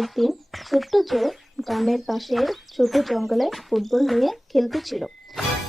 একদিন ছোট্ট জো গ্রামের পাশে ছোট জঙ্গলে ফুটবল নিয়ে খেলতেছিল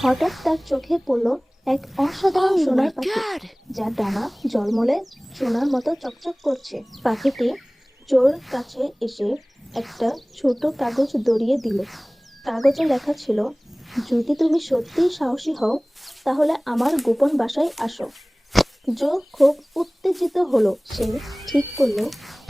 হঠাৎ তার চোখে পড়ল এক অসাধারণ Oh সোনার পাখি যার ডানা জলমলে সোনার মতো চকচক করছে। পাখিটি জোর কাছে এসে একটা ছোট কাগজ দড়িয়ে দিল। কাগজে লেখা ছিল যদি তুমি সত্যিই সাহসী হও তাহলে আমার গোপন বাসায় আসো। জো খুব উত্তেজিত হলো। সে ঠিক করল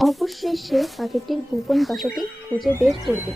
অবশ্যই সে পাখিটির গোপন বাসাটি খুঁজে বের করবে।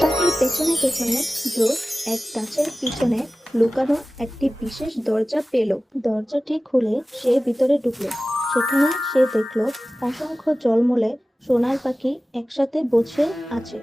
পাখির পেছনে পেছনে জো এক গাছের পিছনে লুকানো একটি বিশেষ দরজা পেল। দরজাটি খুলে সে ভিতরে ঢুকলো। সেখানে সে দেখল অসংখ্য জলমলে সোনার পাখি একসাথে বসে আছে।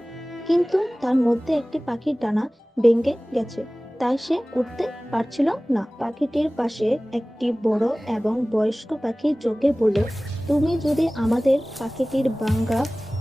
কিন্তু তার মধ্যে একটি পাখির ডানা ভেঙে গেছে। তাই সে উঠতে পারছিল না। পাখিটির পাশে একটি বড় এবং বয়স্ক পাখি চোখে বলল তুমি যদি আমাদের পাখিটির বাঙ্গা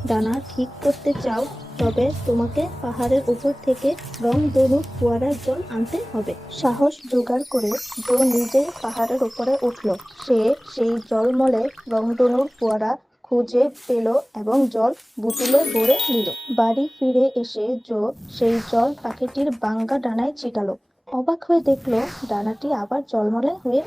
ডানা ঠিক করতে চাও, তবে তোমাকে পাহাড়ের উপর থেকে রং দনু ফোয়ারার জল আনতে হবে। সাহস জোগাড় করে জো নিজে পাহাড়ের উপরে উঠল, সে সেই জলমলে রংধনুর ফোয়ারা খুঁজে পেল এবং জল বুতুলে ভরে নিল। বাড়ি ফিরে এসে জো সেই জল পাখিটির বাঙ্গা ডানায় ছিটালো। অবাক হয়ে দেখল, ডানাটি আবার জলমলে হয়ে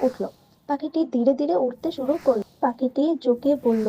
উঠল। পাখিটি ধীরে ধীরে উঠতে শুরু করল। পাখিটি জোকে বলল,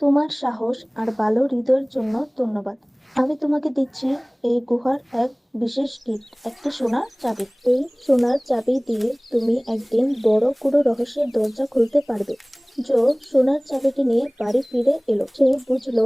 তোমার সাহস আর ভালো হৃদয়ের জন্য ধন্যবাদ। আমি তোমাকে দিচ্ছি এই গুহার এক বিশেষ গিফট একটি সোনার চাবি। এই সোনার চাবি দিয়ে তুমি একদিন বড় কোনো রহস্যের দরজা খুলতে পারবে। জো সোনার চাবিটি নিয়ে বাড়ি ফিরে এলো। সে বুঝলো,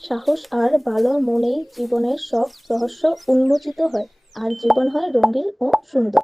সাহস আর ভালো মনেই জীবনের সব রহস্য উন্মোচিত হয়, আর জীবন হয় রঙিন ও সুন্দর।